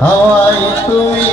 আমায় তুমি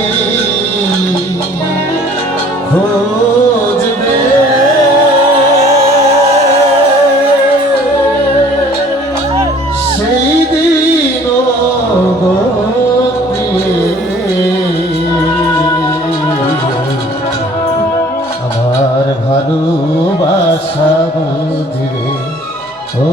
খুঁজবে। সেই ভালোবাসা বুঝবে ও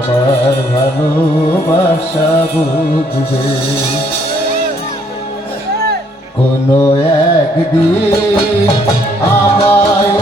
আমার ভালোবাসা বুঝবে। কোনো একদিন আমায়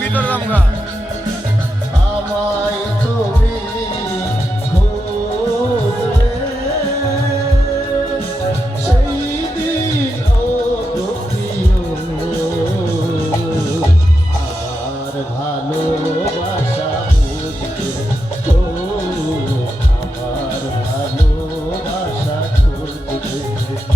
ভিতরে দামগা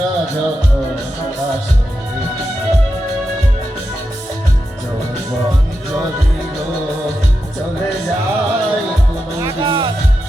না যখন আসে যৌবন যদি চলে যায় কোনো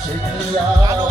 সে কি আর